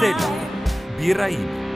Stella, Birraim.